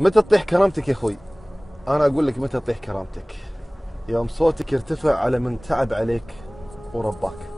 متى تطيح كرامتك يا أخوي؟ أنا أقول لك متى تطيح كرامتك. يوم صوتك يرتفع على من تعب عليك ورباك.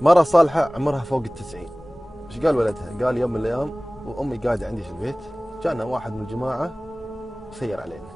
مرة صالحة عمرها فوق التسعين. إيش قال ولدها؟ قال يوم من الأيام وأمي قاعدة عندي في البيت جانا واحد من الجماعة سير علينا.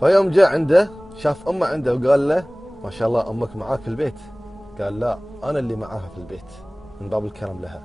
فيوم جاء عنده شاف أمه عنده وقال له ما شاء الله أمك معاك في البيت. قال لا أنا اللي معاها في البيت من باب الكرم لها.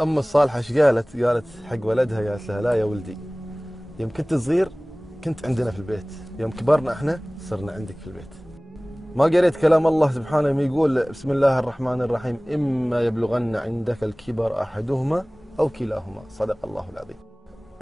أم الصالحة إيش قالت؟ قالت حق ولدها قالت له لا يا ولدي. يوم كنت صغير كنت عندنا في البيت. يوم كبرنا إحنا صرنا عندك في البيت. ما قريت كلام الله سبحانه يقول بسم الله الرحمن الرحيم إما يبلغن عندك الكبر أحدهما أو كلاهما. صدق الله العظيم.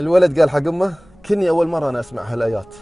الولد قال حق أمه كني أول مرة أنا أسمع هالآيات.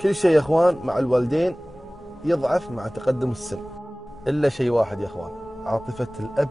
كل شيء يا إخوان مع الوالدين يضعف مع تقدم السن. إلا شيء واحد يا إخوان عاطفة الأب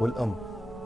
والأم.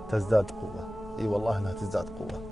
تزداد قوة. إي والله إنها تزداد قوة.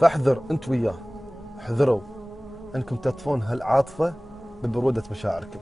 فاحذر أنت وياه. احذروا. أنكم تطفون هالعاطفة ببرودة مشاعركم.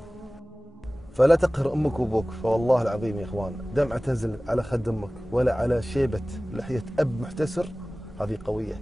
فلا تقهر أمك وأبوك فوالله العظيم يا إخوان دمعه تنزل على خد أمك ولا على شيبة لحية أب محتسر هذه قوية.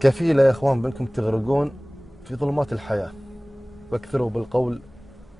كفيلة يا إخوان بأنكم تغرقون في ظلمات الحياة. واكثروا بالقول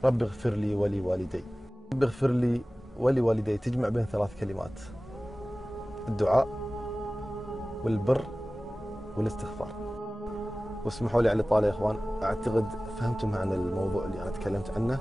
رب اغفر لي ولوالدي. رب اغفر لي ولوالدي تجمع بين ثلاث كلمات. الدعاء والبر والاستغفار. واسمحوا لي على الإطالة يا إخوان. أعتقد فهمتم عن الموضوع اللي أنا تكلمت عنه.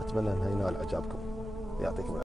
أتمنى أنه ينال إعجابكم. يعطيكم